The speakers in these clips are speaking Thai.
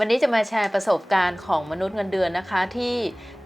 วันนี้จะมาแชร์ประสบการณ์ของมนุษย์เงินเดือนนะคะ ที่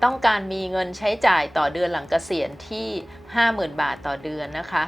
ต้องการมีเงินใช้จ่ายต่อเดือนหลังเกษียณที่ 50,000 บาทต่อเดือนนะคะ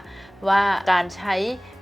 ว่าการใช้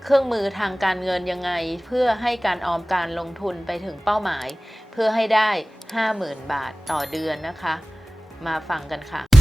เครื่องมือทางการเงินยังไง เพื่อให้การออมการลงทุนไปถึงเป้าหมาย เพื่อให้ได้ 50,000 บาทต่อเดือนนะคะ มาฟังกันค่ะ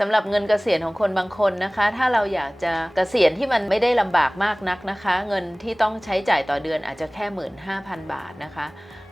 สำหรับเงินเกษียณของคนบางคนนะคะ ถ้าเราอยากจะเกษียณที่มันไม่ได้ลำบากมากนักนะคะ เงินที่ต้องใช้จ่ายต่อเดือนอาจจะแค่ 15,000 บาทนะคะ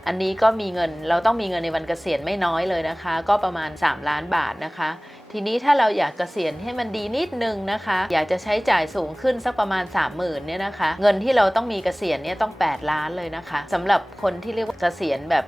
อันนี้ก็มีเงินเราต้องมีเงินในวันเกษียณไม่น้อยเลยนะคะ ก็ประมาณ 3 ล้านบาทนะคะ ทีนี้ถ้าเราอยากเกษียณให้มันดีนิดนึงนะคะ อยากจะใช้จ่ายสูงขึ้นสักประมาณ 30,000เนี่ยนะคะ เงินที่เราต้องมีเกษียณเนี่ยต้อง 8 ล้านเลยนะคะสำหรับคนที่เรียกว่าเกษียณแบบ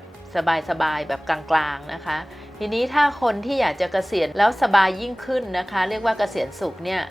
สบายๆแบบกลางๆนะคะ ทีนี้ถ้าคนที่อยากจะเกษียณแล้วสบายยิ่งขึ้นนะคะ เรียกว่าเกษียณสุขเนี่ย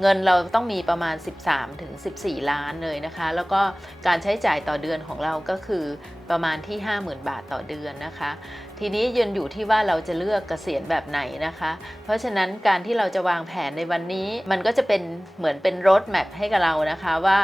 เงินเราต้องมีประมาณ 13ถึง14 ล้านเลยนะคะ แล้วก็การใช้จ่ายต่อเดือนของเราก็คือประมาณที่ 50,000 บาทต่อเดือนนะคะ ทีนี้ยืนอยู่ที่ว่าเราจะเลือกเกษียณแบบไหนนะคะ เพราะฉะนั้นการที่เราจะวางแผนในวันนี้ มันก็จะเป็นเหมือนเป็นรถแมพให้กับเรานะคะว่า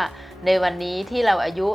ในวันนี้ที่เราอายุ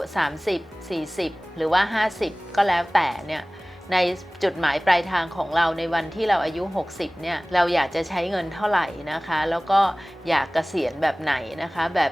30 40 หรือว่า 50 ก็แล้วแต่เนี่ย ในจุดหมายปลายทางของเราในวันที่เราอายุ 60เนี่ยเราอยากจะใช้เงินเท่าไหร่นะคะ แล้วก็อยากเกษียณแบบไหนนะคะ แบบ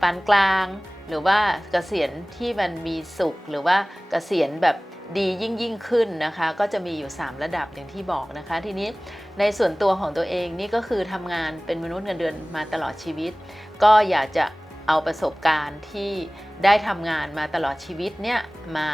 ปานกลาง หรือว่าเกษียณที่มันมีสุข หรือว่าเกษียณแบบดียิ่งยิ่งขึ้นนะคะ ก็จะมีอยู่ 3 ระดับอย่างที่บอกนะคะ ทีนี้ในส่วนตัวของตัวเองนี่ก็คือทำงานเป็นมนุษย์เงินเดือนมาตลอดชีวิต ก็อยากจะ เอาประสบการณ์ที่ได้ทำงานมาตลอดชีวิตเนี่ยมา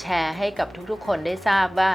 แชร์ให้กับทุกๆ คนได้ทราบว่า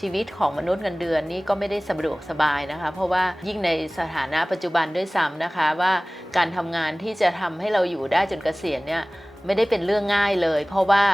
ชีวิตของมนุษย์เงินเดือนนี่ก็ไม่ได้สะดวกสบายนะคะ เพราะว่ายิ่งในสถานะปัจจุบันด้วยซ้ำนะคะว่าการทำงานที่จะทำให้เราอยู่ได้จนเกษียณเนี่ยไม่ได้เป็นเรื่องง่ายเลย เพราะว่า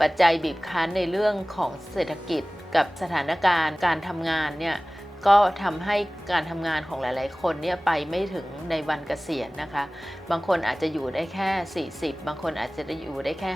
ปัจจัยบีบคั้นในเรื่องของเศรษฐกิจกับสถานการณ์การทำงานเนี่ย ก็ทำให้การทำงานของหลาย ๆ คนเนี่ยไปไม่ถึงในวันเกษียณนะคะ บางคนอาจจะอยู่ได้แค่ 40 บางคนอาจจะได้อยู่ได้แค่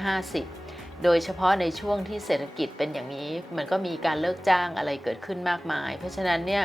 50 โดยเฉพาะในช่วงที่เศรษฐกิจเป็นอย่างนี้ มันก็มีการเลิกจ้างอะไรเกิดขึ้นมากมาย เพราะฉะนั้นเนี่ย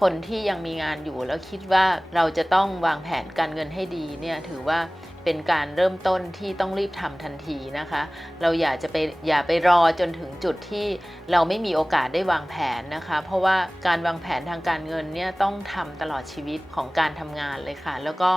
คนที่ยังมีงานอยู่แล้วคิดว่าเราจะต้องวางแผนการเงินให้ดีเนี่ยถือว่า เป็นการเริ่มต้นที่ต้องรีบทำทันทีนะคะ เราอย่าจะไปอย่าไปรอจนถึงจุดที่เราไม่มีโอกาสได้วางแผนนะคะ เพราะว่าการวางแผนทางการเงินเนี่ยต้องทำตลอดชีวิตของการทำงานเลยค่ะ แล้วก็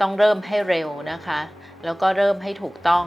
ต้องเริ่มให้เร็วนะคะ แล้วก็เริ่มให้ถูกต้อง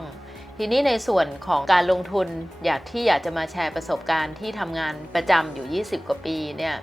ทีนี้ในส่วนของการลงทุนอยากที่อยากจะมาแชร์ประสบการณ์ที่ทำงานประจำอยู่ 20 กว่าปีเนี่ย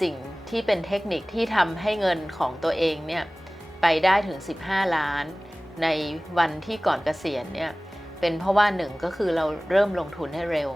สิ่งที่เป็นเทคนิคที่ทำให้เงินของตัวเองเนี่ยไปได้ถึง 15 ล้าน ในวันที่ก่อนเกษียณเนี่ยเป็นเพราะว่าหนึ่งก็คือเราเริ่มลงทุนให้เร็ว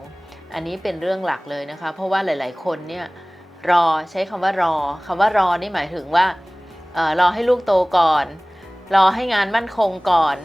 อันนี้เป็นเรื่องหลักเลยนะคะ เพราะว่าหลาย ๆ คนเนี่ยรอใช้คำว่ารอคำว่ารอนี่หมายถึงว่าออรอให้ลูกโตก่อน รอให้งานมั่นคงก่อน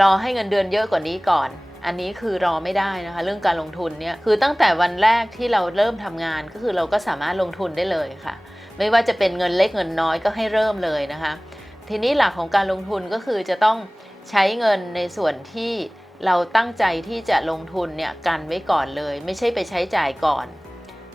รอให้เงินเดือนเยอะกว่านี้ก่อน อันนี้คือรอไม่ได้นะคะ เรื่องการลงทุนเนี่ยคือตั้งแต่วันแรกที่เราเริ่มทำงานก็คือเราก็สามารถลงทุนได้เลยค่ะ ไม่ว่าจะเป็นเงินเล็กเงินน้อยก็ให้เริ่มเลยนะคะ ทีนี้หลักของการลงทุนก็คือจะต้องใช้เงินในส่วนที่เราตั้งใจที่จะลงทุนเนี่ยกันไว้ก่อนเลย ไม่ใช่ไปใช้จ่ายก่อน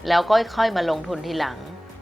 แล้วก็ค่อยมาลงทุนทีหลัง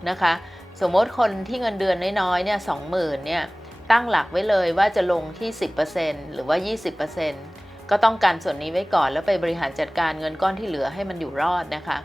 นะคะ สมมติคนที่เงินเดือนน้อยๆเนี่ยสองหมื่นเนี่ยตั้งหลักไว้เลยว่าจะลงที่ 10%หรือว่า 20%ก็ต้องการส่วนนี้ไว้ก่อนแล้วไปบริหารจัดการเงินก้อนที่เหลือให้มันอยู่รอดนะคะ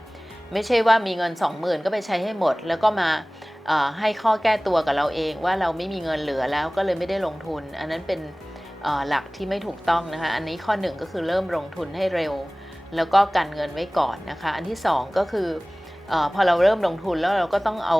ไม่ใช่ว่ามีเงิน 20,000 ก็ไปใช้ให้หมด แล้วก็มา ให้ข้อแก้ตัวกับเราเองว่าเราไม่มีเงินเหลือแล้วก็เลยไม่ได้ลงทุน อันนั้นเป็นหลักที่ไม่ถูกต้องนะคะ อันนี้ข้อหนึ่งก็คือเริ่มลงทุนให้เร็ว แล้วก็กันเงินไว้ก่อนนะคะ อันที่สองก็คืออพอเราเริ่มลงทุนแล้วเราก็ต้องเอา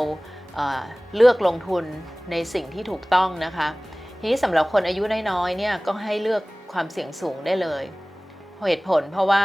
เออเลือกลงทุนในสิ่งที่ถูกต้องนะคะ ทีนี้สำหรับคนอายุน้อยๆเนี่ยก็ให้เลือกความเสี่ยงสูงได้เลยเหตุผลเพราะว่า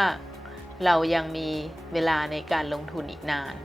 เรายังมีเวลาในการลงทุนอีกนาน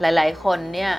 หลายๆคนเนี่ย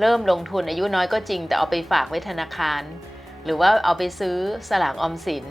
เริ่มลงทุนอายุน้อยก็จริง แต่เอาไปฝากไว้ธนาคาร หรือว่าเอาไปซื้อสลากออมสิน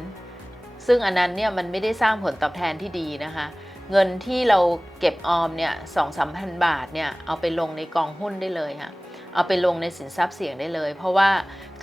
ซึ่งอันนั้นเนี่ยมันไม่ได้สร้างผลตอบแทนที่ดีนะคะ เงินที่เราเก็บออมเนี่ยสองสามพันบาทเนี่ยเอาไปลงในกองหุ้นได้เลยค่ะเอาไปลงในสินทรัพย์เสี่ยงได้เลย เพราะว่า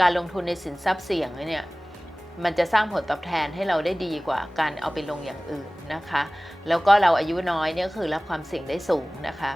การลงทุนในสินทรัพย์เสี่ยงเนี่ยมันจะสร้างผลตอบแทนให้เราได้ดีกว่าการเอาไปลงอย่างอื่นนะคะ แล้วก็เราอายุน้อยเนี่ยคือรับความเสี่ยงได้สูงนะคะ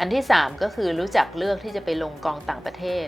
อันที่ 3 ก็คือรู้จักเลือกที่จะไปลงกองต่างประเทศ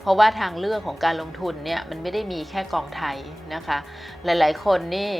เพราะว่าทางเลือกของการลงทุนเนี่ยมันไม่ได้มีแค่กองไทยนะคะ หลายๆ คนนี่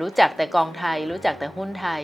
รู้จักแต่กองไทย รู้จักแต่หุ้นไทย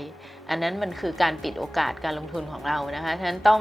อันนั้นมันคือการปิดโอกาสการลงทุนของเรานะคะฉะนั้นต้อง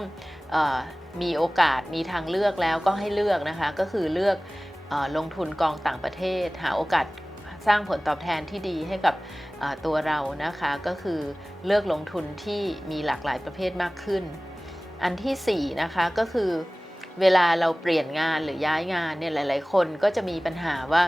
อมีโอกาสมีทางเลือกแล้วก็ให้เลือกนะคะก็คือเลือกอลงทุนกองต่างประเทศ หาโอกาสสร้างผลตอบแทนที่ดีให้กับตัวเรานะคะ ก็คือเลือกลงทุนที่มีหลากหลายประเภทมากขึ้น อันที่4นะคะก็คือเวลาเราเปลี่ยนงานหรือย้ายงานเนี่ยหลาย ๆ คนก็จะมีปัญหาว่า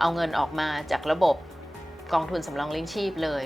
เอาเงินออกมาจากระบบกองทุนสำรองเลี้ยงชีพเลย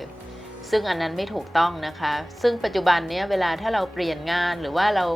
ซึ่งอันนั้นไม่ถูกต้องนะคะ ซึ่งปัจจุบันเนี้ยเวลาถ้าเราเปลี่ยนงานหรือว่าเรา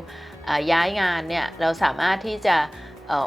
ย้ายงานเนี่ยเราสามารถที่จะ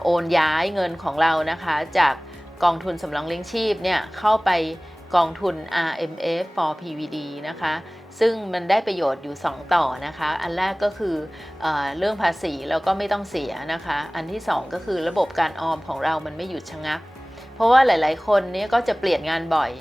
โอนย้ายเงินของเรานะคะจากกองทุนสำรองเลี้ยงชีพเนี่ยเข้าไปกองทุน RMF for PVD นะคะ ซึ่งมันได้ประโยชน์อยู่ 2 ต่อนะคะ อันแรกก็คือเอเรื่องภาษีเราก็ไม่ต้องเสียนะคะ อันที่ 2 ก็คือระบบการออมของเรามันไม่หยุดชะงัก เพราะว่าหลาย ๆ คนนี่ก็จะเปลี่ยนงานบ่อย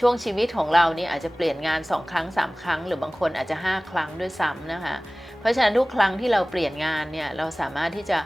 ช่วงชีวิตของเรานี่อาจจะเปลี่ยนงาน 2 ครั้ง 3 ครั้ง หรือบางคนอาจจะ 5 ครั้งด้วยซ้ำนะคะ เพราะฉะนั้นทุกครั้งที่เราเปลี่ยนงานเนี่ยเราสามารถที่จะ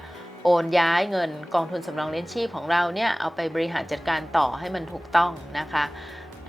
โอนย้ายเงินกองทุนสำรองเลี้ยงชีพของเราเนี่ยเอาไปบริหารจัดการต่อให้มันถูกต้องนะคะ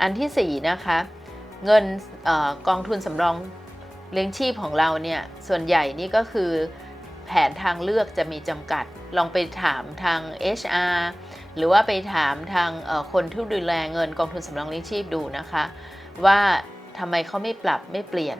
อันที่ 4 นะคะ เงินอกองทุนสำรองเลี้ยงชีพของเราเนี่ยส่วนใหญ่นี่ก็คือแผนทางเลือกจะมีจำกัด ลองไปถามทาง HR หรือว่าไปถามทางคนที่ดูแลเงินกองทุนสำรองเลี้ยงชีพดูนะคะ ว่าทำไมเขาไม่ปรับไม่เปลี่ยน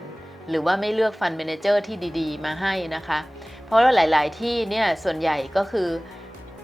หรือว่าไม่เลือกฟันเมนเจอร์ที่ดีๆ มาให้นะคะ เพราะว่าหลาย ๆ ที่เนี่ยส่วนใหญ่ก็คือ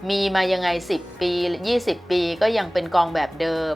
มีมายังไง 10 ปี 20 ปีก็ยังเป็นกองแบบเดิม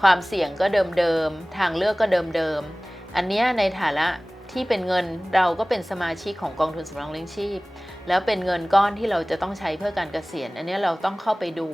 ความเสี่ยงก็เดิมๆ ทางเลือกก็เดิมๆ อันนี้ในฐานะที่เป็นเงินเราก็เป็นสมาชิกของกองทุนสำรองเลี้ยงชีพ แล้วเป็นเงินก้อนที่เราจะต้องใช้เพื่อการเกษียณ อันนี้เราต้องเข้าไปดู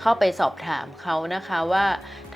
เข้าไปสอบถามเขานะคะว่า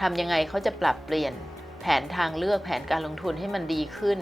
ทำยังไงเขาจะปรับเปลี่ยนแผนทางเลือกแผนการลงทุนให้มันดีขึ้น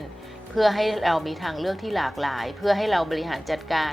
เพื่อให้เรามีทางเลือกที่หลากหลาย เพื่อให้เราบริหารจัดการ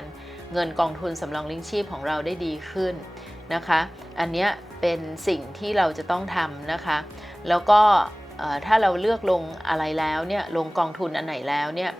เงินกองทุนสำรองเลี้ยงชีพของเราได้ดีขึ้นนะคะ อันเนี้ย เป็นสิ่งที่เราจะต้องทำนะคะ แล้วก็ถ้าเราเลือกลงอะไรแล้วเนี่ยลงกองทุนอันไหนแล้วเนี่ย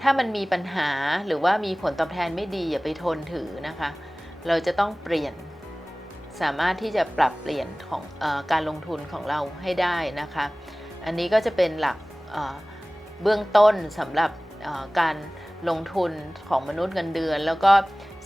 ถ้ามันมีปัญหาหรือว่ามีผลตอบแทนไม่ดีอย่าไปทนถือนะคะ เราจะต้องเปลี่ยนสามารถที่จะปรับเปลี่ยนของอการลงทุนของเราให้ได้นะคะ อันนี้ก็จะเป็นหลักเบื้องต้นสำหรับการลงทุนของมนุษย์เงินเดือน แล้วก็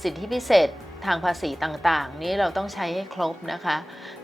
สิทธิพิเศษ ทางภาษีต่างๆ นี้เราต้องใช้ให้ครบนะคะ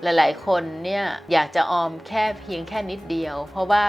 หลายๆ คนเนี่ยอยากจะออมแค่เพียงแค่นิดเดียว เพราะว่า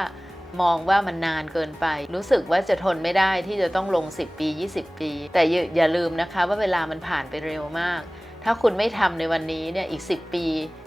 มองว่ามันนานเกินไป รู้สึกว่าจะทนไม่ได้ที่จะต้องลง 10 ปี 20 ปี แต่อย่าอย่าลืมนะคะว่าเวลามันผ่านไปเร็วมาก ถ้าคุณไม่ทำในวันนี้เนี่ยอีก 10 ปี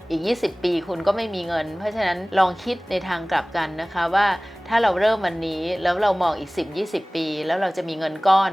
อีก 20 ปีคุณก็ไม่มีเงิน เพราะฉะนั้นลองคิดในทางกลับกันนะคะว่าถ้าเราเริ่มวันนี้แล้วเรามองอีก 10-20 ปี แล้วเราจะมีเงินก้อน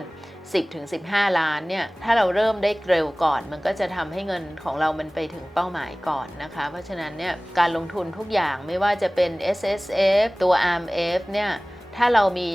10ถึง15 ล้านเนี่ยถ้าเราเริ่มได้เร็วก่อน มันก็จะทำให้เงินของเรามันไปถึงเป้าหมายก่อนนะคะ เพราะฉะนั้นเนี่ยการลงทุนทุกอย่างไม่ว่าจะเป็น S S F ตัว R M F เนี่ยถ้าเรามี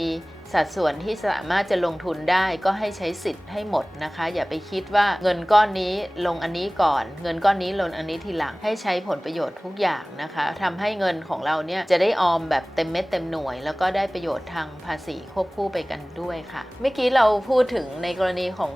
สัดส่วนที่สามารถจะลงทุนได้ก็ให้ใช้สิทธิ์ให้หมดนะคะ อย่าไปคิดว่าเงินก้อนนี้ลงอันนี้ก่อน เงินก้อนนี้ลงอันนี้ทีหลังให้ใช้ผลประโยชน์ทุกอย่างนะคะทำให้เงินของเราเนี่ยจะได้ออมแบบเต็มเม็ดเต็มหน่วย แล้วก็ได้ประโยชน์ทางภาษีควบคู่ไปกันด้วยค่ะ เมื่อกี้เราพูดถึงในกรณีของ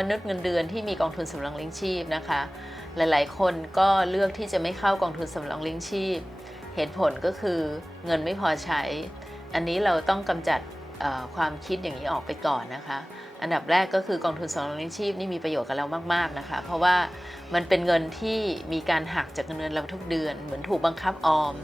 มนุษย์เงินเดือนที่มีกองทุนสำรองเลี้ยงชีพนะคะ หลายๆ คนก็เลือกที่จะไม่เข้ากองทุนสำรองเลี้ยงชีพ เหตุผลก็คือเงินไม่พอใช้ อันนี้เราต้องกำจัด ความคิดอย่างนี้ออกไปก่อนนะคะ อันดับแรกก็คือกองทุนสำรองเลี้ยงชีพนี่มีประโยชน์กับเรามาก ๆนะคะ เพราะว่ามันเป็นเงินที่มีการหักจากเงินเราทุกเดือน เหมือนถูกบังคับออม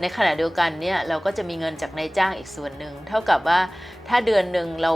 ในขณะเดียวกันเนี่ยเราก็จะมีเงินจากนายจ้างอีกส่วนหนึ่ง เท่ากับว่าถ้าเดือนหนึ่งเรา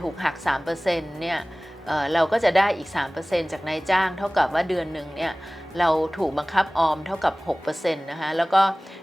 ถูกหัก 3%เนี่ยเอ่อเราก็จะได้อีก 3%จากนายจ้าง เท่ากับว่าเดือนหนึ่งเนี่ย เราถูกบังคับออมเท่ากับ6%นะคะ แล้วก็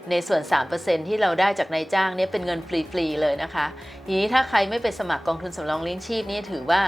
ในส่วน 3%ที่เราได้จากนายจ้างเนี่ยเป็นเงินฟรีๆเลยนะคะ ทีนี้ถ้าใครไม่ไปสมัครกองทุนสำรองเลี้ยงชีพนี่ถือว่า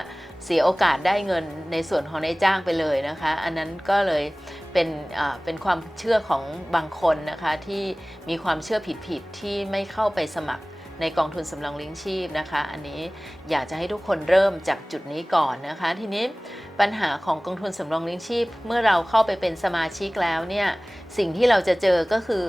เสียโอกาสได้เงินในส่วนของนายจ้างไปเลยนะคะ อันนั้นก็เลยเป็นเป็นความเชื่อของบางคนนะคะที่มีความเชื่อผิดๆที่ไม่เข้าไปสมัคร ในกองทุนสำรองเลี้ยงชีพนะคะ อันนี้อยากจะให้ทุกคนเริ่มจากจุดนี้ก่อนนะคะ ทีนี้ปัญหาของกองทุนสำรองเลี้ยงชีพ เมื่อเราเข้าไปเป็นสมาชิกแล้วเนี่ยสิ่งที่เราจะเจอก็คือ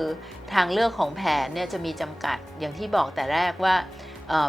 ทางเลือกของแผนเนี่ยจะมีจำกัดอย่างที่บอกแต่แรกว่า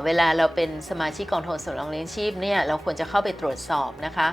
เวลาเราเป็นสมาชิกกองทุนสำรองเลี้ยงชีพเนี่ยเราควรจะเข้าไปตรวจสอบนะคะ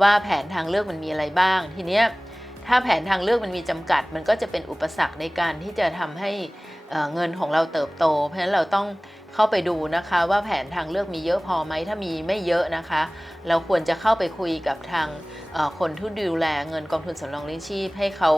ว่าแผนทางเลือกมันมีอะไรบ้าง ทีเนี้ยถ้าแผนทางเลือกมันมีจำกัด มันก็จะเป็นอุปสรรคในการที่จะทำให้ เเงินของเราเติบโต เพราะฉะนั้นเราต้องเข้าไปดูนะคะว่าแผนทางเลือกมีเยอะพอไหมถ้ามีไม่เยอะนะคะ เราควรจะเข้าไปคุยกับทางคนที่ดูแลเงินกองทุนสำรองเลี้ยงชีพให้เขา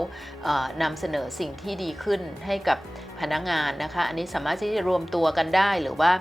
เอ่อนำเสนอสิ่งที่ดีขึ้นให้กับพนักงานนะคะ อันนี้สามารถที่จะรวมตัวกันได้หรือว่า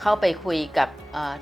เข้าไปคุยกับ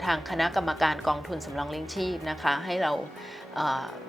ทางคณะกรรมการกองทุนสำรองเลี้ยงชีพนะคะ ให้เรา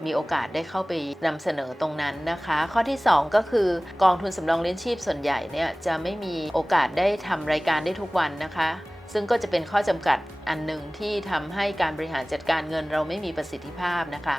มีโอกาสได้เข้าไปนำเสนอตรงนั้นนะคะ ข้อที่ 2 ก็คือกองทุนสำรองเลี้ยงชีพส่วนใหญ่เนี่ยจะไม่มีโอกาสได้ทำรายการได้ทุกวันนะคะ ซึ่งก็จะเป็นข้อจำกัดอันหนึ่งที่ทำให้การบริหารจัดการเงินเราไม่มีประสิทธิภาพนะคะ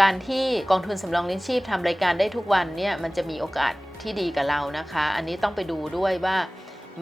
การที่กองทุนสำรองเลี้ยงชีพทำรายการได้ทุกวันเนี่ยมันจะมีโอกาสที่ดีกับเรานะคะ อันนี้ต้องไปดูด้วยว่า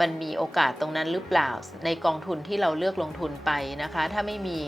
มันมีโอกาสตรงนั้นหรือเปล่า ในกองทุนที่เราเลือกลงทุนไปนะคะ ถ้าไม่มี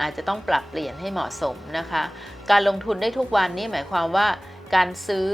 อาจจะต้องปรับเปลี่ยนให้เหมาะสมนะคะ การลงทุนได้ทุกวันนี่หมายความว่า การซื้อ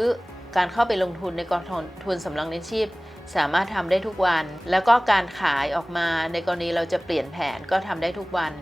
การเข้าไปลงทุนในกองทุนสำรองเลี้ยงชีพ สามารถทำได้ทุกวัน แล้วก็การขายออกมาในกรณีเราจะเปลี่ยนแผนก็ทำได้ทุกวัน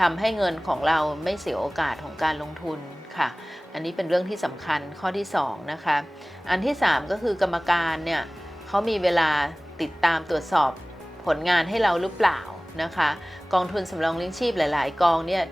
ทำให้เงินของเราไม่เสียโอกาสของการลงทุนค่ะ อันนี้เป็นเรื่องที่สำคัญข้อที่2นะคะ อันที่ 3 ก็คือกรรมการเนี่ยเขามีเวลา ติดตามตรวจสอบผลงานให้เราหรือเปล่านะคะ กองทุนสำรองเลี้ยงชีพหลาย ๆ กองเนี่ย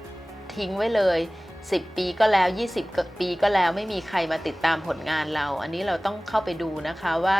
ทิ้งไว้เลย 10 ปีก็แล้ว 20 ปีก็แล้วไม่มีใครมาติดตามผลงานเรา อันนี้เราต้องเข้าไปดูนะคะว่า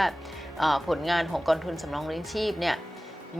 ผลงานของกองทุนสำรองเลี้ยงชีพเนี่ย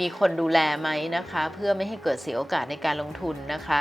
มีคนดูแลไหมนะคะ เพื่อไม่ให้เกิดเสียโอกาสในการลงทุนนะคะ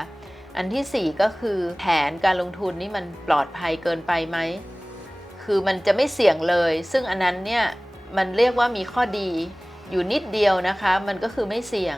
อันที่ 4 ก็คือแผนการลงทุนนี่มันปลอดภัยเกินไปไหมคือมันจะไม่เสี่ยงเลย ซึ่งอันนั้นเนี่ย มันเรียกว่ามีข้อดีอยู่นิดเดียวนะคะ มันก็คือไม่เสี่ยง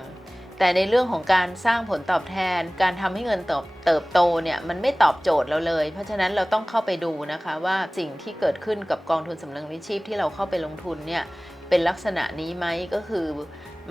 แต่ในเรื่องของการสร้างผลตอบแทน การทำให้เงินเติบเติบโตเนี่ยมันไม่ตอบโจทย์เราเลย เพราะฉะนั้นเราต้องเข้าไปดูนะคะว่าสิ่งที่เกิดขึ้นกับกองทุนสำรองเลี้ยงชีพที่เราเข้าไปลงทุนเนี่ยเป็นลักษณะนี้ไหมก็คือ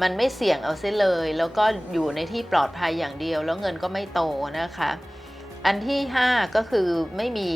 มันไม่เสี่ยงเอาเสียเลย แล้วก็อยู่ในที่ปลอดภัยอย่างเดียว แล้วเงินก็ไม่โตนะคะ อันที่ 5 ก็คือไม่มี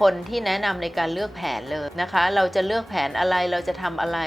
คนที่แนะนำในการเลือกแผนเลยนะคะ เราจะเลือกแผนอะไรเราจะทำอะไร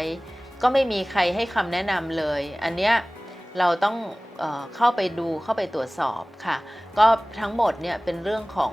ก็ไม่มีใครให้คำแนะนำเลย อันเนี้ยเราต้องเอเข้าไปดูเข้าไปตรวจสอบค่ะ ก็ทั้งหมดเนี่ยเป็นเรื่องของ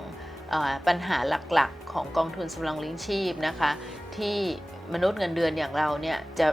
อปัญหาหลักๆ ของกองทุนสำรองเลี้ยงชีพนะคะ ที่มนุษย์เงินเดือนอย่างเราเนี่ยจะ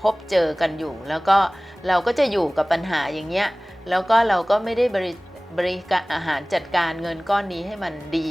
พบเจอกันอยู่ แล้วก็เราก็จะอยู่กับปัญหาอย่างเงี้ยแล้วก็เราก็ไม่ได้บริบริการอาหารจัดการเงินก้อนนี้ให้มันดี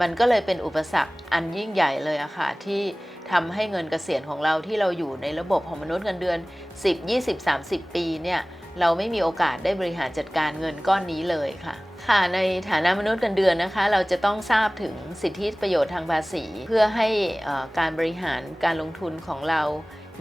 มันก็เลยเป็นอุปสรรคอันยิ่งใหญ่เลยอะค่ะที่ทำให้เงินเกษียณของเราที่เราอยู่ในระบบของมนุษย์เงินเดือน 10 20 30 ปีเนี่ยเราไม่มีโอกาสได้บริหารจัดการเงินก้อนนี้เลยค่ะ ค่ะในฐานะมนุษย์เงินเดือนนะคะ เราจะต้องทราบถึงสิทธิประโยชน์ทางภาษี เพื่อให้อ่อการบริหารการลงทุนของเรา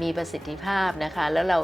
มีประสิทธิภาพนะคะ แล้วเรา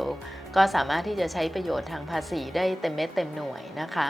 ก็สามารถที่จะใช้ประโยชน์ทางภาษีได้เต็มเม็ดเต็มหน่วยนะคะ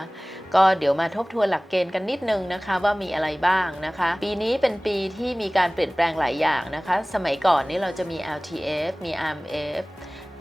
ก็เดี๋ยวมาทบทวนหลักเกณฑ์กันนิดนึงนะคะว่ามีอะไรบ้างนะคะ ปีนี้เป็นปีที่มีการเปลี่ยนแปลงหลายอย่างนะคะ สมัยก่อนนี่เราจะมี LTF มี RMF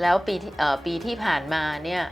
แล้วปีที่ปีที่ผ่านมาเนี่ย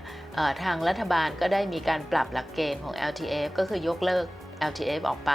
ทางรัฐบาลก็ได้มีการปรับหลักเกณฑ์ของ LTF ก็คือยกเลิก LTF ออกไป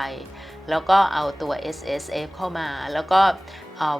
แล้วก็เอาตัว SSF เข้ามา แล้วก็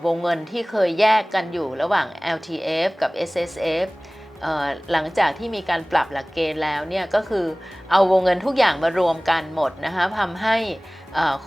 วงเงินที่เคยแยกกันอยู่ระหว่าง LTF กับ SSF หลังจากที่มีการปรับหลักเกณฑ์แล้วเนี่ยก็คือเอาวงเงินทุกอย่างมารวมกันหมดนะคะทำให้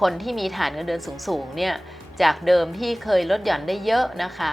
คนที่มีฐานเงินเดือนสูงๆเนี่ยจากเดิมที่เคยลดหย่อนได้เยอะนะคะ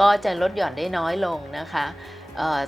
ก็จะลดหย่อนได้น้อยลงนะคะ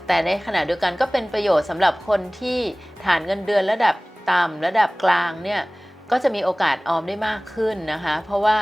แต่ในขณะเดียวกันก็เป็นประโยชน์สำหรับคนที่ฐานเงินเดือนระดับต่ำระดับกลางเนี่ยก็จะมีโอกาสออมได้มากขึ้นนะคะ เพราะว่า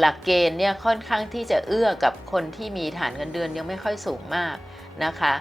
หลักเกณฑ์เนี่ยค่อนข้างที่จะเอื้อกับคนที่มีฐานเงินเดือนยังไม่ค่อยสูงมากนะคะ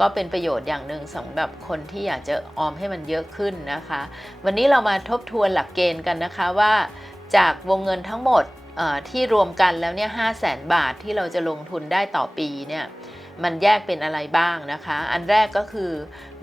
ก็เป็นประโยชน์อย่างหนึ่งสำหรับคนที่อยากจะออมให้มันเยอะขึ้นนะคะ วันนี้เรามาทบทวนหลักเกณฑ์กันนะคะว่า จากวงเงินทั้งหมดที่รวมกันแล้วเนี่ยห้าแสนบาทที่เราจะลงทุนได้ต่อปีเนี่ยมันแยกเป็นอะไรบ้างนะคะ อันแรกก็คือ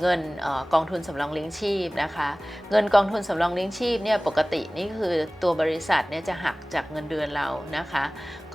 เงินออกองทุนสำรองเลี้ยงชีพนะคะ เงินกองทุนสำรองเลี้ยงชีพเนี่ยปกตินี่คือตัวบริษัทเนี่ยจะหักจากเงินเดือนเรานะคะ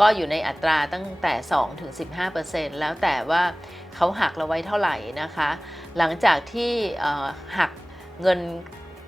ก็อยู่ในอัตราตั้งแต่2ถึง15%แล้วแต่ว่า เขาหักเราไว้เท่าไหร่นะคะ หลังจากที่หักเงิน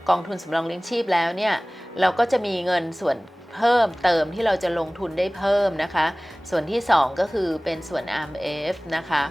กองทุนสำรองเลี้ยงชีพแล้วเนี่ยเราก็จะมีเงินส่วนเพิ่มเติมที่เราจะลงทุนได้เพิ่มนะคะ ส่วนที่ 2 ก็คือเป็นส่วน RMF นะคะ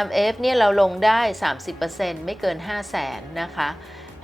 RMF เนี่ยเราลงได้ 30%ไม่เกิน 5 0 0แสนนะคะ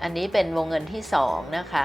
อันนี้เป็นวงเงินที่ 2 นะคะ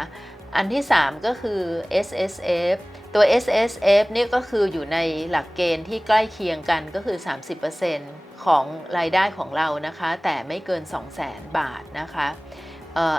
อันที่ 3 ก็คือ SSF ตัว SSF นี่ก็คืออยู่ในหลักเกณฑ์ที่ใกล้เคียงกันก็คือ 30% ของรายได้ของเรานะคะ แต่ไม่เกิน 2 0 0 0 0 0บาทนะคะ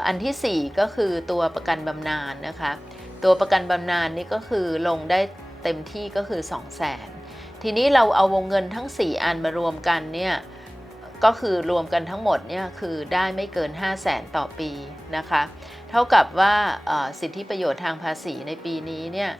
อันทีสี่ 4 ก็คือตัวประกันบำนาญนะคะ ตัวประกันบำนาญนี่ก็คือลงได้เต็มที่ก็คือ 2 0 0 0 0 0ทีนี้เราเอาวงเงินทั้ง 4 อันมารวมกันเนี่ยก็คือรวมกันทั้งหมดเนี่ยคือได้ไม่เกิน 5 0 0แสนต่อปีนะคะ เท่ากับว่าสิทธิประโยชน์ทางภาษีในปีนี้เนี่ย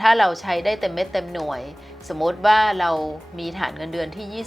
ถ้าเราใช้ได้เต็มเม็ดเต็มหน่วย สมมติว่าเรามีฐานเงินเดือนที่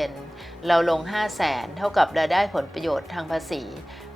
20%เราลง 5 0 0แสนเท่ากับเราได้ผลประโยชน์ทางภาษี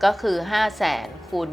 ก็คือ 5 0 0แสนคูณ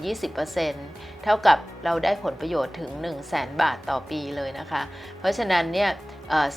20%เท่ากับเราได้ผลประโยชน์ถึง 1 0 0 0 0แสนบาทต่อปีเลยนะคะ เพราะฉะนั้นเนี่ย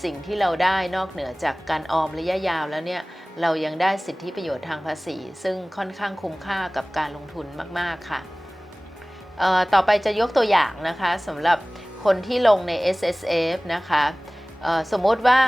สิ่งที่เราได้นอกเหนือจากการออมระยะยาวแล้วเนี่ยเรายังได้สิทธิประโยชน์ทางภาษี ซึ่งค่อนข้างคุ้มค่ากับการลงทุนมาก ๆ ค่ะต่อไปจะยกตัวอย่างนะคะสำหรับ คนที่ลงใน S S F นะคะสมมติว่า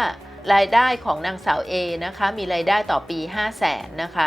รายได้ของนางสาว A นะคะ มีรายได้ต่อปี 5 0 0แสนนะคะ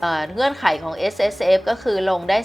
เเงื่อนไขของ S S F ก็คือลงได้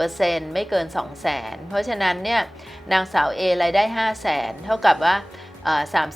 30%ไม่เกิน 2 0 0 0 0เพราะฉะนั้นเนี่ยนางสาว A รายได้ 5 0 0แสนเท่ากับว่า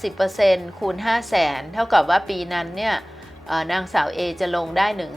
30%คูณ 5 0 0แสนเท่ากับว่าปีนั้นเนี่ยนางสาว A จะลงได้ 1 5 0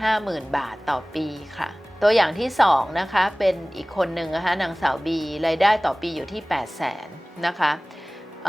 0 0 0 บาทต่อปีค่ะ ตัวอย่างที่ 2 นะคะ เป็นอีกคนหนึ่งนะคะนางสาว B รายได้ต่อปีอยู่ที่ 8 0 0 0 0 0นะคะเ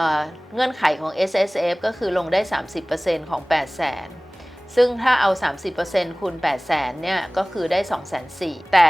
เงื่อนไขของ S S F ก็คือลงได้ 30%ของ 8 0 0 0 0 0ซึ่งถ้าเอา 30%คูณ8 0 0 0 0 0เนี่ย ก็คือได้ 2 4 0 0 0แต่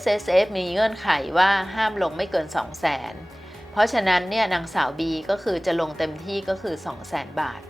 S S F มีเงื่อนไขว่าห้ามลงไม่เกิน 2 0 0 0 0 0 เพราะฉะนั้นเนี่ยนางสาว B ก็คือจะลงเต็มที่ก็คือ 2 0 0 0 0 0 บาท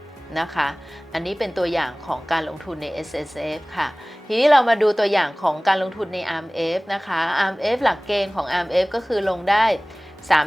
นะคะ อันนี้เป็นตัวอย่างของการลงทุนใน S S F ค่ะ ทีนี้เรามาดูตัวอย่างของการลงทุนใน ARM F นะคะ ARM F หลักเกณฑ์ของ ARM F ก็คือลงได้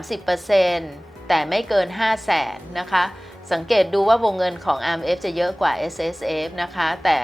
30%แต่ไม่เกิน 5 0 0แสนนะคะ สังเกตดูว่าวงเงินของ ARM F จะเยอะกว่า S S F นะคะ แต่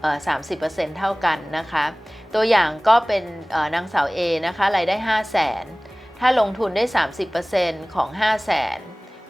เออ30%เท่ากันนะคะ ตัวอย่างก็เป็นนางสาว A นะคะ รายได้ 5 0 0แสนถ้าลงทุนได้ 30%ของ 5 0 0แสน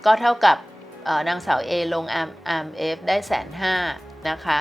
ก็เท่ากับ นางสาว A ลง armf ได้แสนห้านะคะ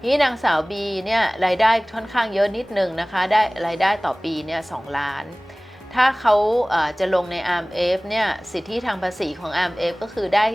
ทีนี้นางสาว B เนี่ยรายได้ค่อนข้างเยอะนิดนึงนะคะ ได้รายได้ต่อปีเนี่ยสล้าน ถ้าเขาจะลงใน ARM F เนี่ยสิทธิทางภาษีของ ARM F ก็คือได้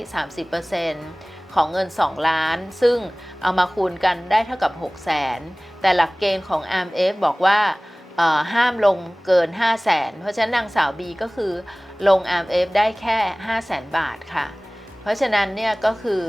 30%ของเงิน 2 ล้าน ซึ่งเอามาคูณกันได้เท่ากับ 6 0 0 0 0 0 แต่หลักเกณฑ์ของ ARM F บอกว่าห้ามลงเกิน 5 0 0 0 0 0 เพราะฉะนั้นนางสาว B ก็คือลง ARM F ได้แค่ 5 0 0 0 0 0 บาทค่ะ เพราะฉะนั้นเนี่ยก็คือ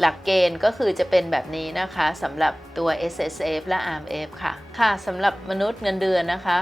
หลักเกณฑ์ก็คือจะเป็นแบบนี้นะคะสำหรับตัว S S F และ ARM F ค่ะ ค่ะสำหรับมนุษย์เงินเดือนนะคะ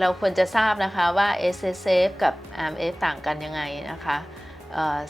เราควรจะทราบนะคะว่า S S F กับ ARM F ต่างกันยังไงนะคะ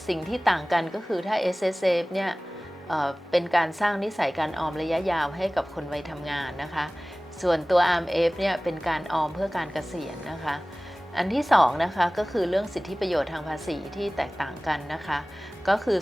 สิ่งที่ต่างกันก็คือถ้า S S F เนี่ยเป็นการสร้างนิสัยการออมระยะยาวให้กับคนวัยทำงานนะคะ ส่วนตัว ARM F เนี่ยเป็นการออมเพื่อการเกษียณนะคะ อันที่2นะคะก็คือเรื่องสิทธิประโยชน์ทางภาษีที่แตกต่างกันนะคะ ก็คือ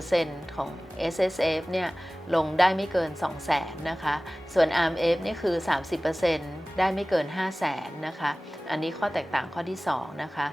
30%ของ S S F เนี่ยลงได้ไม่เกิน 2 0 0แสนนะคะ ส่วน ARM F นี่คือ 30%ได้ไม่เกิน 5 0 0แสนนะคะ อันนี้ข้อแตกต่างข้อที่2นะคะ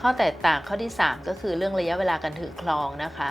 ข้อแตกต่างข้อที่ 3 ก็คือเรื่องระยะเวลาการถือครองนะคะ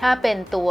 ถ้าเป็นตัว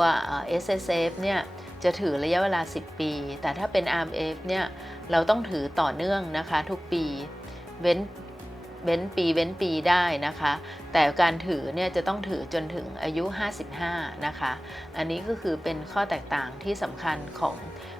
S S F เนี่ยจะถือระยะเวลา 10 ปี แต่ถ้าเป็น ARM F เนี่ยเราต้องถือต่อเนื่องนะคะทุกปี เว้น เว้นปีเว้นปีได้นะคะ แต่การถือเนี่ยจะต้องถือจนถึงอายุ 55 นะคะ อันนี้ก็คือเป็นข้อแตกต่างที่สำคัญของ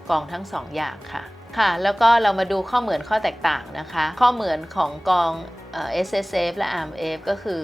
กองทั้งสองอย่างค่ะค่ะ แล้วก็เรามาดูข้อเหมือนข้อแตกต่างนะคะ ข้อเหมือนของกองเอ่อ S S F และ ARM F ก็คือ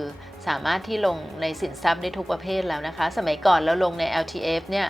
สามารถที่ลงในสินทรัพย์ได้ทุกประเภทแล้วนะคะ สมัยก่อนเราลงใน L T F เนี่ย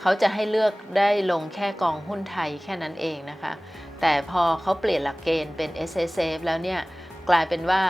เขาจะให้เลือกได้ลงแค่กองหุ้นไทยแค่นั้นเองนะคะ แต่พอเขาเปลี่ยนหลักเกณฑ์เป็น S S F แล้วเนี่ย กลายเป็นว่า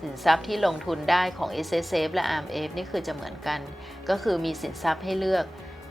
สินทรัพย์ที่ลงทุนได้ของ S S F และ ARM F นี่คือจะเหมือนกัน ก็คือมีสินทรัพย์ให้เลือก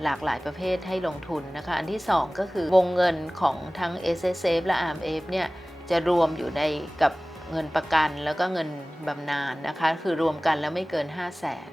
หลากหลายประเภทให้ลงทุนนะคะ อันที่ 2 ก็คือวงเงินของทั้ง S S F และ ARM F เนี่ยจะรวมอยู่ในกับเงินประกันแล้วก็เงินบำนาญนะคะ คือรวมกันแล้วไม่เกิน 5 0 0แสน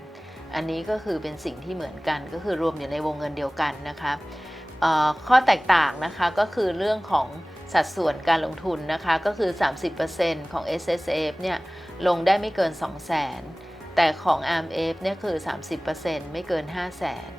อันนี้ก็คือเป็นสิ่งที่เหมือนกันก็คือรวมอยู่ในวงเงินเดียวกันนะคะข้อแตกต่างนะคะก็คือเรื่องของ สัดส่วนการลงทุนนะคะก็คือ 30%ของ S S F เนี่ยลงได้ไม่เกิน 2 0 0 0 0 0 แต่ของ RMF เนี่ยคือ 30%ไม่เกิน 5 0 0แสน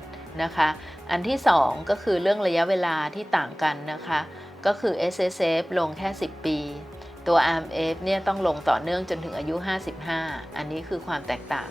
นะคะ อันที่ 2 ก็คือเรื่องระยะเวลาที่ต่างกันนะคะ ก็คือ S S F ลงแค่ 10 ปี ตัว RMF เนี่ยต้องลงต่อเนื่องจนถึงอายุ 55 อันนี้คือความแตกต่าง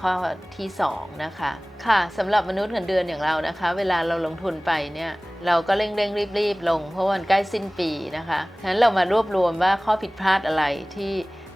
ข้อที่2นะคะค่ะสำหรับมนุษย์เงินเดือนอย่างเรานะคะ เวลาเราลงทุนไปเนี่ยเราก็เร่งเร่งรีบรีบลงเพราะวันใกล้สิ้นปีนะคะฉะนั้นเรามารวบรวมว่าข้อผิดพลาดอะไรที่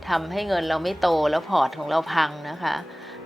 ทำให้เงินเราไม่โตแล้วพอร์ตของเราพังนะคะ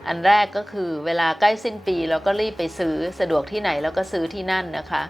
อันแรกก็คือเวลาใกล้สิ้นปีเราก็รีบไปซื้อสะดวกที่ไหนเราก็ซื้อที่นั่นนะคะ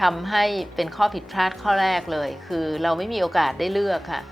ทำให้เป็นข้อผิดพลาดข้อแรกเลย คือเราไม่มีโอกาสได้เลือกค่ะ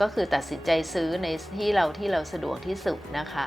ก็คือตัดสินใจซื้อในที่เราที่เราสะดวกที่สุดนะคะ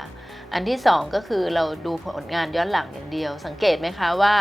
อันที่สองก็คือเราดูผลงานย้อนหลังอย่างเดียว สังเกตไหมคะว่า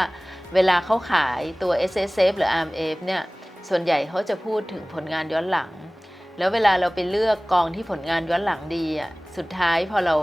เวลาเขาขายตัว S S F หรือ R M F เนี่ยส่วนใหญ่เขาจะพูดถึงผลงานย้อนหลัง แล้วเวลาเราไปเลือกกองที่ผลงานย้อนหลังดีอะสุดท้ายพอเรา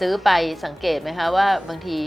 ซื้อไปสังเกตไหมคะว่าบางที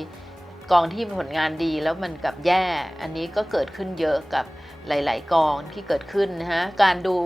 กองที่ผลงานดีแล้วมันกับแย่ อันนี้ก็เกิดขึ้นเยอะกับหลาย ๆ กองที่เกิดขึ้นนะฮะ การดู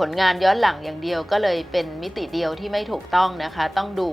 ผลงานย้อนหลังอย่างเดียวก็เลยเป็นมิติเดียวที่ไม่ถูกต้องนะคะ ต้องดู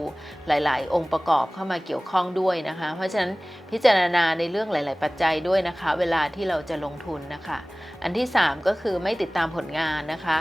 หลาย ๆ องค์ประกอบเข้ามาเกี่ยวข้องด้วยนะคะ เพราะฉะนั้นพิจารณาในเรื่องหลาย ๆ ปัจจัยด้วยนะคะ เวลาที่เราจะลงทุนนะคะ อันที่ 3 ก็คือไม่ติดตามผลงานนะคะ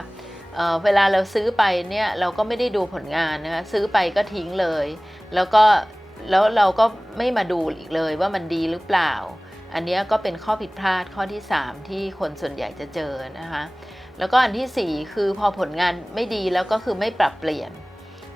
เเวลาเราซื้อไปเนี่ยเราก็ไม่ได้ดูผลงานนะคะซื้อไปก็ทิ้งเลย แล้วก็แล้วเราก็ไม่มาดูอีกเลยว่ามันดีหรือเปล่า อันนี้ก็เป็นข้อผิดพลาดข้อที่ 3 ที่คนส่วนใหญ่จะเจอนะคะ แล้วก็อันทีสี่ 4 คือพอผลงานไม่ดีแล้วก็คือไม่ปรับเปลี่ยน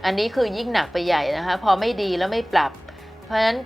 อันนี้คือยิ่งหนักไปใหญ่นะคะ พอไม่ดีแล้วไม่ปรับ เพราะฉะนั้น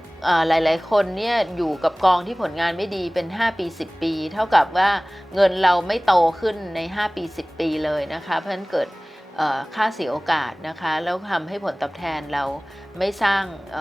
หลาย ๆ คนเนี่ยอยู่กับกองที่ผลงานไม่ดีเป็น 5 ปี 10 ปี เท่ากับว่าเงินเราไม่โตขึ้นใน 5 ปี 10 ปีเลยนะคะ เพราะฉะนั้นเกิดค่าเสียโอกาสนะคะ แล้วทำให้ผลตอบแทนเราไม่สร้างเ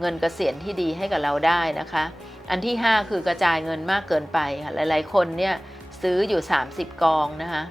เงินเกษียณที่ดีให้กับเราได้นะคะ อันที่ 5 คือกระจายเงินมากเกินไปค่ะหลาย ๆ คนเนี่ย ซื้ออยู่ 30 กองนะคะ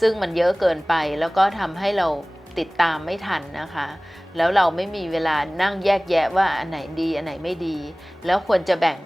ซึ่งมันเยอะเกินไปแล้วก็ทำให้เราติดตามไม่ทันนะคะ แล้วเราไม่มีเวลานั่งแยกแยะว่าอันไหนดีอันไหนไม่ดี แล้วควรจะแบ่ง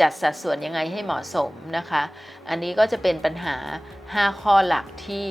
จัดสัดส่วนยังไงให้เหมาะสมนะคะ อันนี้ก็จะเป็นปัญหา 5 ข้อหลักที่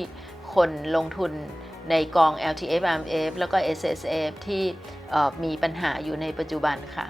คนลงทุนในกอง LTF RMF แล้วก็ SSF ที่ มีปัญหาอยู่ในปัจจุบันค่ะ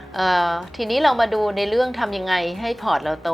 ทีนี้เรามาดูในเรื่องทำยังไงให้พอร์ตเราโต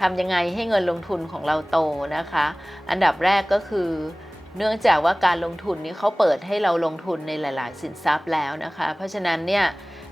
ทำยังไงให้เงินลงทุนของเราโตนะคะ อันดับแรกก็คือเนื่องจากว่าการลงทุนนี้เขาเปิดให้เราลงทุนในหลาย ๆ สินทรัพย์แล้วนะคะ เพราะฉะนั้นเนี่ย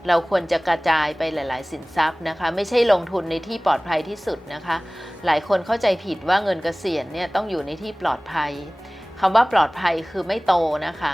เราควรจะกระจายไปหลาย ๆ สินทรัพย์นะคะ ไม่ใช่ลงทุนในที่ปลอดภัยที่สุดนะคะ หลายคนเข้าใจผิดว่าเงินเกษียณเนี่ยต้องอยู่ในที่ปลอดภัยคำว่าปลอดภัยคือไม่โตนะคะ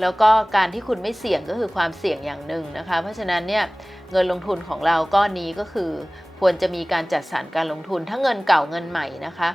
แล้วก็การที่คุณไม่เสี่ยงก็คือความเสี่ยงอย่างหนึ่งนะคะ เพราะฉะนั้นเนี่ยเงินลงทุนของเราก้อนนี้ก็คือ ควรจะมีการจัดสรรการลงทุนทั้งเงินเก่าเงินใหม่นะคะ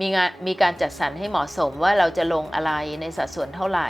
มีงานมีการจัดสรรให้เหมาะสมว่าเราจะลงอะไรในสัดส่วนเท่าไหร่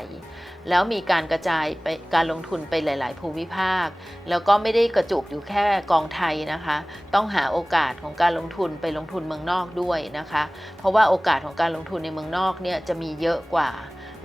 แล้วมีการกระจายไปการลงทุนไปหลาย ๆ ภูมิภาค แล้วก็ไม่ได้กระจุกอยู่แค่กองไทยนะคะ ต้องหาโอกาสของการลงทุนไปลงทุนเมืองนอกด้วยนะคะ เพราะว่าโอกาสของการลงทุนในเมืองนอกเนี่ยจะมีเยอะกว่า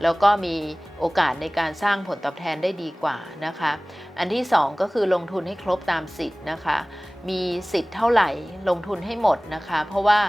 แล้วก็มีโอกาสในการสร้างผลตอบแทนได้ดีกว่านะคะ อันที่ 2 ก็คือลงทุนให้ครบตามสิทธิ์นะคะ มีสิทธิ์เท่าไหร่ลงทุนให้หมดนะคะ เพราะว่า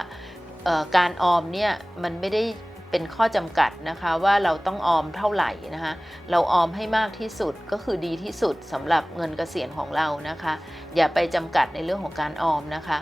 การออมเนี่ยมันไม่ได้เป็นข้อจำกัดนะคะว่าเราต้องออมเท่าไหร่นะคะ เราออมให้มากที่สุดก็คือดีที่สุดสำหรับเงินเกษียณของเรานะคะ อย่าไปจำกัดในเรื่องของการออมนะคะ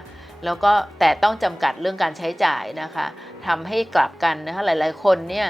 แล้วก็แต่ต้องจำกัดเรื่องการใช้จ่ายนะคะทำให้กลับกันนะคะหลาย ๆ คนเนี่ย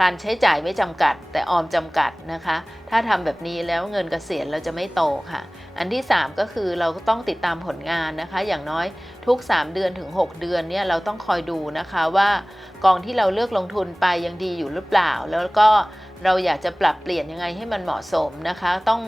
การใช้จ่ายไม่จำกัด แต่ออมจำกัดนะคะ ถ้าทำแบบนี้แล้วเงินกเกษียณเราจะไม่โตค่ะ อันที่ 3 ก็คือเราก็ต้องติดตามผลงานนะคะ อย่างน้อยทุก 3 เดือนถึง 6 เดือนเนี่ยเราต้องคอยดูนะคะว่ากองที่เราเลือกลงทุนไปยังดีอยู่หรือเปล่า แล้วก็เราอยากจะปรับเปลี่ยนยังไงให้มันเหมาะสมนะคะ ต้อง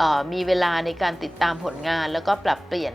ออมีเวลาในการติดตามผลงาน แล้วก็ปรับเปลี่ยน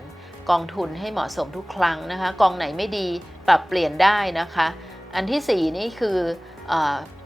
กองทุนให้เหมาะสมทุกครั้งนะคะ กองไหนไม่ดีปรับเปลี่ยนได้นะคะ อันที่ 4 นี่คือ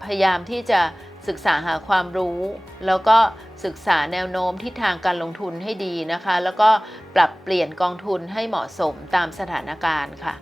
พยายามที่จะศึกษาหาความรู้ แล้วก็ศึกษาแนวโน้มทิศทางการลงทุนให้ดีนะคะ แล้วก็ปรับเปลี่ยนกองทุนให้เหมาะสมตามสถานการณ์ค่ะ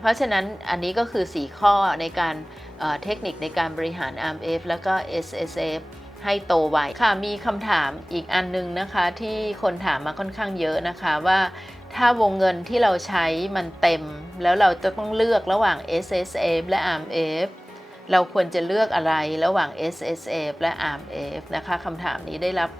เพราะฉะนั้นอันนี้ก็คือ 4 ข้อในการเทคนิคในการบริหาร RMF แล้วก็ SSF ให้โตไวค่ะมีคำถามอีกอันนึงนะคะ ที่คนถามมาค่อนข้างเยอะนะคะว่าถ้าวงเงินที่เราใช้มันเต็ม แล้วเราจะต้องเลือกระหว่าง SSF และ RMF เราควรจะเลือกอะไรระหว่าง SSF และ RMF นะคะคำถามนี้ได้รับ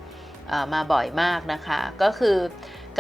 มาบ่อยมากนะคะ ก็คือ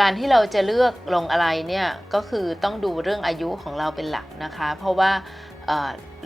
การที่เราจะเลือกลงอะไรเนี่ยก็คือต้องดูเรื่องอายุของเราเป็นหลักนะคะ เพราะว่า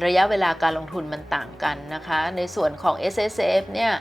ระยะเวลาการลงทุนมันต่างกันนะคะ ในส่วนของ S S F เนี่ย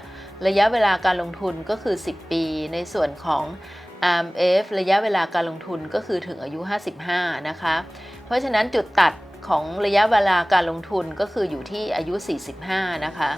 ระยะเวลาการลงทุนก็คือ 10 ปี ในส่วนของ R M F ระยะเวลาการลงทุนก็คือถึงอายุ 55 นะคะ เพราะฉะนั้นจุดตัด ของระยะเวลาการลงทุนก็คืออยู่ที่อายุ 45 นะคะ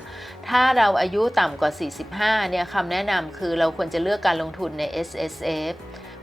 ถ้าเราอายุต่ำกว่า 45 เนี่ยคำแนะนำคือเราควรจะเลือกการลงทุนใน S S F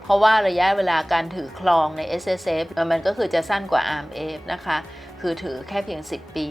เพราะว่าระยะเวลาการถือครองใน S S F มันก็คือจะสั้นกว่า R M F นะคะ คือถือแค่เพียง 10 ปี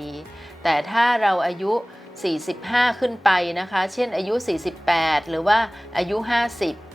แต่ถ้าเราอายุ 45 ขึ้นไปนะคะ เช่นอายุ 48 หรือว่าอายุ 50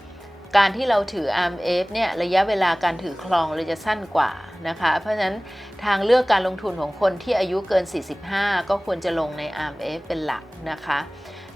การที่เราถือ RMF เนี่ยระยะเวลาการถือครองเราจะสั้นกว่านะคะ เพราะฉะนั้นทางเลือกการลงทุนของคนที่อายุเกิน 45 ก็ควรจะลงใน RMF เป็นหลักนะคะ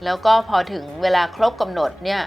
แล้วก็พอถึงเวลาครบกำหนดเนี่ย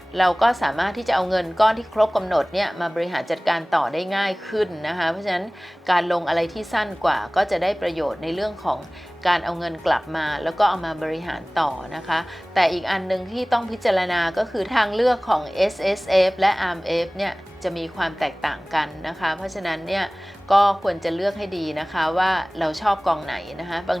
เราก็สามารถที่จะเอาเงินก้อนที่ครบกำหนดเนี่ยมาบริหารจัดการต่อได้ง่ายขึ้นนะคะ เพราะฉะนั้นการลงอะไรที่สั้นกว่าก็จะได้ประโยชน์ในเรื่องของการเอาเงินกลับมา แล้วก็เอามาบริหารต่อนะคะ แต่อีกอันหนึ่งที่ต้องพิจารณาก็คือทางเลือกของ S S F และ R M F เนี่ยจะมีความแตกต่างกันนะคะ เพราะฉะนั้นเนี่ยก็ควรจะเลือกให้ดีนะคะว่าเราชอบกองไหนนะคะ บาง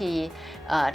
ที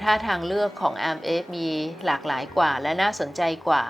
ถ้าทางเลือกของ R M F มีหลากหลายกว่า และน่าสนใจกว่า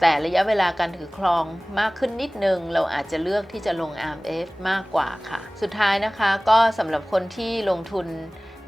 แต่ระยะเวลาการถือครองมากขึ้นนิดนึง เราอาจจะเลือกที่จะลง RMF มากกว่าค่ะ สุดท้ายนะคะก็สำหรับคนที่ลงทุน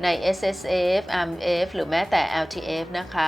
ใน S S F RMF หรือแม้แต่ L T F นะคะ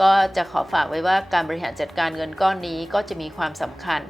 ก็จะขอฝากไว้ว่าการบริหารจัดการเงินก้อนนี้ก็จะมีความสำคัญ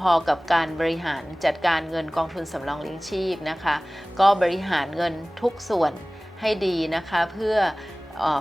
พอๆกับการบริหารจัดการเงินกองทุนสำรองเลี้ยงชีพนะคะ ก็บริหารเงินทุกส่วนให้ดีนะคะ เพื่อเออ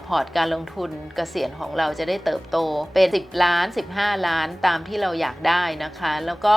พอร์ตการลงทุนเกษียณของเราจะได้เติบโตเป็น 10 ล้าน 15 ล้านตามที่เราอยากได้นะคะ แล้วก็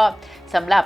สำหรับ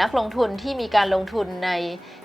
นักลงทุนที่มีการลงทุนใน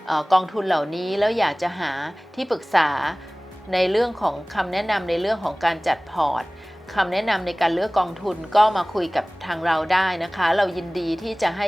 ออกองทุนเหล่านี้ แล้วอยากจะหาที่ปรึกษาในเรื่องของคำแนะนำในเรื่องของการจัดพอร์ตคำแนะนำในการเลือกกองทุนก็มาคุยกับทางเราได้นะคะ เรายินดีที่จะให้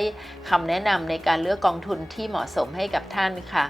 คำแนะนำในการเลือกกองทุนที่เหมาะสมให้กับท่านค่ะ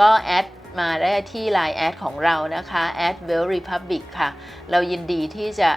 ก็แอด มาได้ที่ Line แอดของเรานะคะแอดเวล Republic ค่ะ เรายินดีที่จะ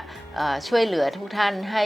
ช่วยเหลือทุกท่านให้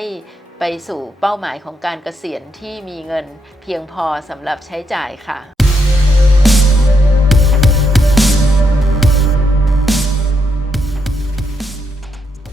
ไปสู่เป้าหมายของการเกษียณที่มีเงินเพียงพอสำหรับใช้จ่ายค่ะ